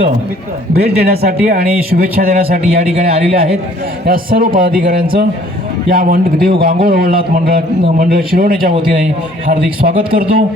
भेट देण्यासाठी आणि शुभेच्छा देण्यासाठी या ठिकाणी आलेले आहेत. या सर्व पदाधिकाऱ्यांचं या मंड देव गांगोर वडलात मंडळ मंडळ शिरवण्याच्या वतीने हार्दिक स्वागत करतो.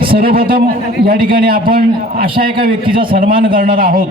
सर्वप्रथम या ठिकाणी आपण अशा एका व्यक्तीचा सन्मान करणार आहोत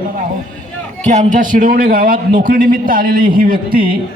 की आमच्या शिरवणे गावात नोकरीनिमित्त आलेली ही व्यक्ती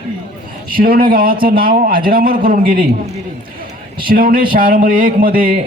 शिरवणे गावाचं नाव अजरामर करून गेली. शिरवणे शाळा नंबर एकमध्ये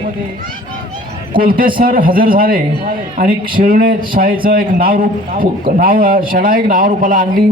कोलते सर हजर झाले आणि शिरवणे शाळेचं एक नावरूप नाव शाळा एक नावरूपाला आणली.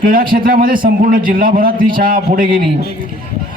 क्रीडा क्षेत्रामध्ये संपूर्ण जिल्हाभरात ही शाळा पुढे गेली.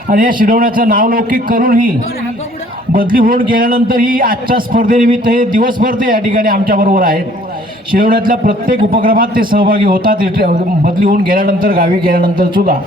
आणि या शिरवण्याचं नावलौकिक करूनही बदली होऊन गेल्यानंतरही आजच्या स्पर्धेनिमित्त हे दिवसभर ते या ठिकाणी आमच्याबरोबर आहेत. शिरवण्यातल्या प्रत्येक उपक्रमात ते सहभागी होतात. बदली होऊन गेल्यानंतर गावी गेल्यानंतर सुद्धा.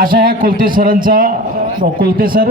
अशा ह्या कोलते सरांचा कोलते सर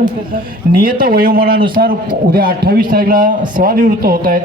नियत वयोमानानुसार उद्या अठ्ठावीस तारखेला सेवानिवृत्त होत आहेत.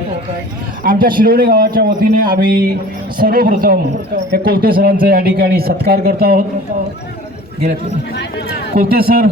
आमच्या शिरोडे गावाच्या वतीने आम्ही सर्वप्रथम हे कोलते सरांचा या ठिकाणी सत्कार करत आहोत. गेल्या कोलते सर.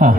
हां.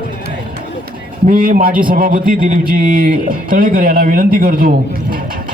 मी माजी सभापती दिलीपजी तळेकर यांना विनंती करतो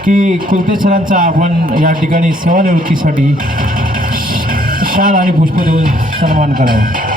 की कुलते सरांचा आपण या ठिकाणी सेवानिवृत्तीसाठी शाल आणि पुष्प देऊन सन्मान करावा.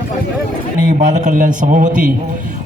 आणि बालकल्याण सभापती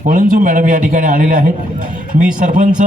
वळंजू मॅडम या ठिकाणी आलेले आहेत. मी सरपंच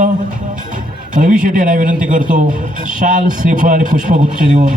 रवी शेट्टी यांना विनंती करतो शाल श्रीफळ आणि पुष्पगुच्छ देऊन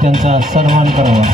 त्यांचा सन्मान करावा.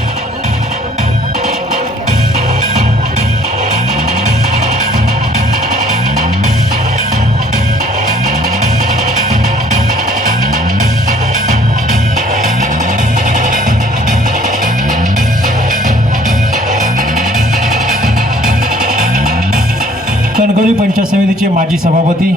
कणकवली पंचायत समितीचे माजी सभापती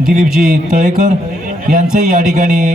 दिलीपजी तळेकर यांचंही या ठिकाणी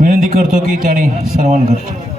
विनंती करतो की त्याने सन्मान करतो.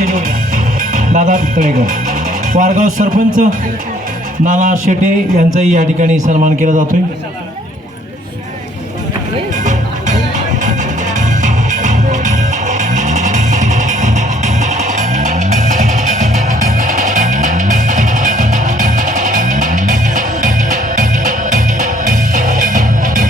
दादा तळेकर वारगाव सरपंच नाना शेटे यांचाही या ठिकाणी सन्मान केला जातोय.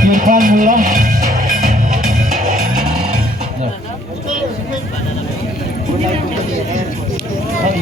इरफान मुल्ला.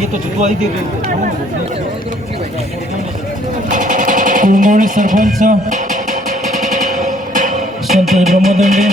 येतो तू आधी दे कुंभवणे सरपंच संतोष ब्रह्मदंडे.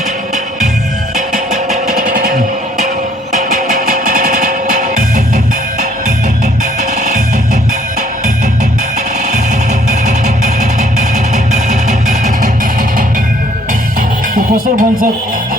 उपसरपंच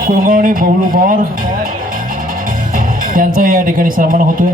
कुळगावणे बबलू पवार. त्यांचा या ठिकाणी सन्मान होतोय.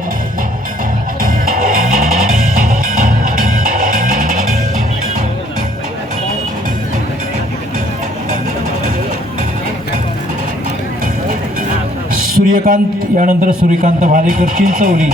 सूर्यकांत यानंतर सूर्यकांत भालेकर चिंचवली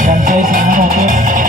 यांचाही सन्मान होतो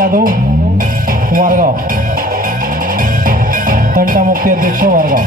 जाधव वारगाव. तंटामुक्ती अध्यक्ष वारगाव.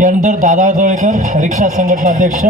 यानंतर दादा जवळेकर रिक्षा संघटना अध्यक्ष.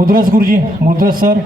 मुद्रस गुरुजी Mudras sir.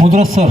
Mudras sir.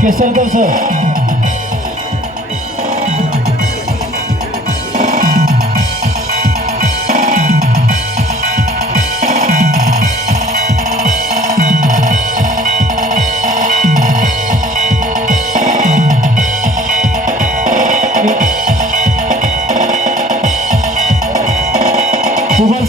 Kesarkar sir.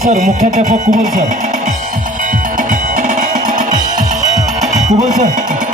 Sir मुख्याध्यापक कुबल सर कुबल सर